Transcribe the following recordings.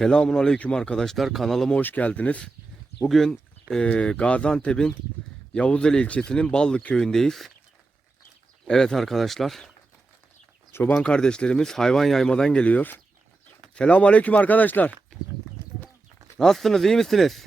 Selamun Aleyküm arkadaşlar. Kanalıma hoş geldiniz. Bugün e, Gaziantep'in Yavuzeli ilçesinin Ballık köyündeyiz. Evet arkadaşlar. Çoban kardeşlerimiz hayvan yaymadan geliyor. Selamun Aleyküm arkadaşlar. Nasılsınız? iyi misiniz?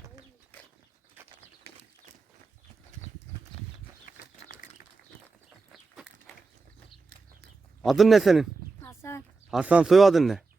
Adın ne senin? Hasan, Hasan soyadın ne?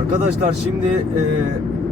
Arkadaşlar şimdi e,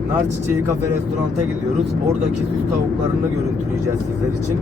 Nar Çiçeği Kafe Restorant'a gidiyoruz. Oradaki süs tavuklarını görüntüleyeceğiz sizler için.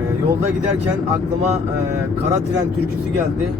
E, yolda giderken aklıma e, Kara Tren türküsü geldi.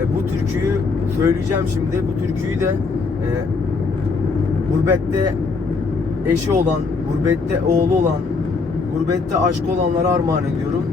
E, bu türküyü söyleyeceğim şimdi. Bu türküyü de e, gurbette eşi olan, gurbette oğlu olan, gurbette aşkı olanlara armağan ediyorum.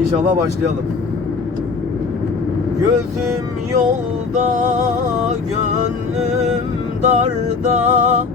İnşallah başlayalım. Gözüm yolda, gönlüm darda.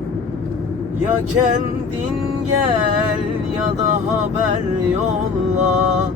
Ya kendin gel ya da haber yolla.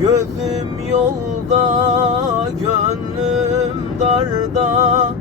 Gözüm yolda, gönlüm darda.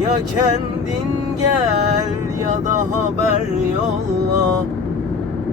Ya kendin gel ya da haber yolla.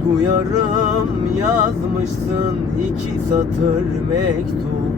Duyarım yazmışsın iki satır mektup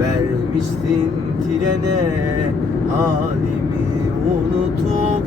Vermişsin trene halimi unutup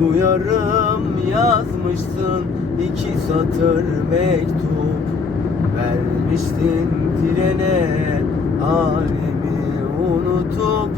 Duyarım yazmışsın iki satır mektup. Vermiştin trene halimi unutup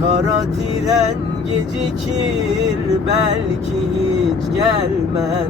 Kara tren gecikir. Belki hiç gelmez.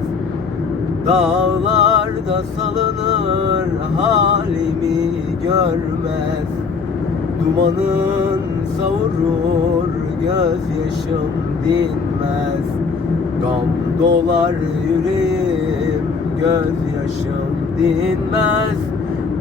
Dağlarda salınır. Halimi görmez Dumanın savurur gözyaşım dinmez. Gam dolar yüreğim gözyaşım dinmez.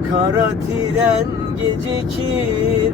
Kara tren gecikir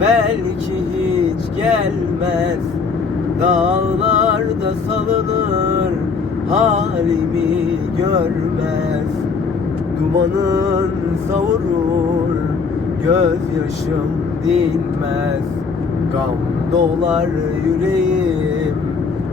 belki hiç gelmez. Dağlarda salınır halimi görmez. Dumanın savurur gözyaşım dinmez Gam dolar yüreğim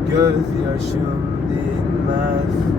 gözyaşım dinmez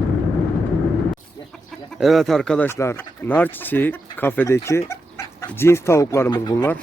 Evet arkadaşlar nar çiçeği kafedeki cins tavuklarımız bunlar.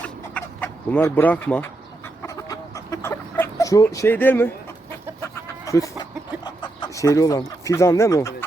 Bunlar bırakma. Şu şey değil mi? Şu şeyli olan fizan değil mi o? Evet.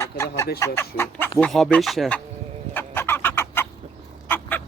Arkada Habeş var şu. Bu Habeş he.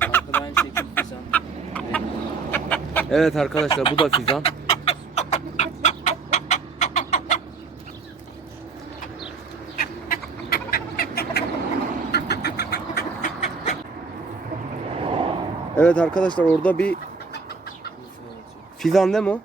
Arkada aynı şekilde Fizan. Evet arkadaşlar bu da fizan. Evet arkadaşlar orada bir fizan değil mi o? Evet.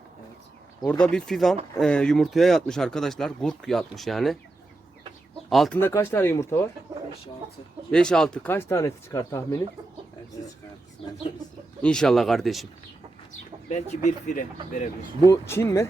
Orada bir fizan e, yumurtaya yatmış arkadaşlar. Gurk yatmış yani. Altında kaç tane yumurta var? 5 6. 5-6 kaç tanesi çıkar tahmini? Hepsi çıkar. İnşallah kardeşim. Belki bir fire verebilir. Bu Çin mi?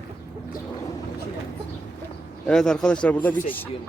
Evet arkadaşlar burada bir Süsek diyorum.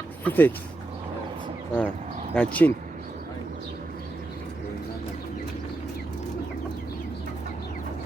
Ha. Yani Çin.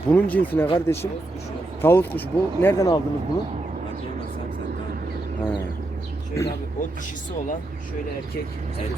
Bunun cinsi ne kardeşim? Tavus kuşu bu. Nereden aldınız bunu? Şöyle abi o dişisi olan şöyle erkek. Erkek.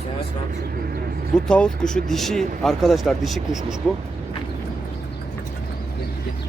Bu tavus kuşu dişi arkadaşlar dişi kuşmuş bu.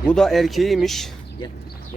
Bu da erkeğiymiş.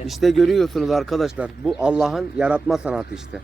İşte görüyorsunuz arkadaşlar. Bu Allah'ın yaratma sanatı işte.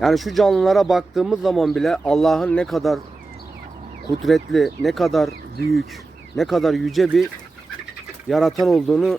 Yani şu canlılara baktığımız zaman bile Allah'ın ne kadar kudretli, ne kadar büyük, ne kadar yüce bir yaratan olduğunu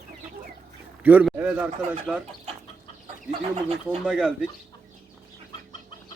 görme. Evet arkadaşlar. Videomuzun sonuna geldik.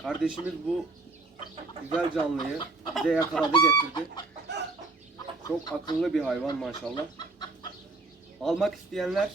Kardeşimiz bu güzel canlıyı bize yakaladı getirdi. Çok akıllı bir hayvan maşallah. Almak isteyenler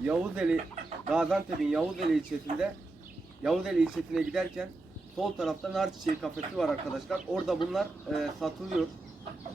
Yavuzeli, Gaziantep'in Yavuzeli ilçesinde Yavuzeli ilçesine giderken sol tarafta nar çiçeği kafesi var arkadaşlar. Orada bunlar e, satılıyor.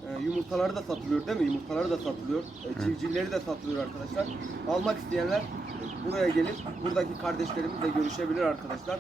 E, yumurtaları da satılıyor değil mi? Yumurtaları da satılıyor. E, civcivleri de satılıyor arkadaşlar. Almak isteyenler buraya gelip buradaki kardeşlerimizle görüşebilir arkadaşlar.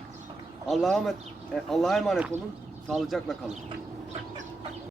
Allah'a emanet, e, Allah'a emanet olun. Sağlıcakla kalın.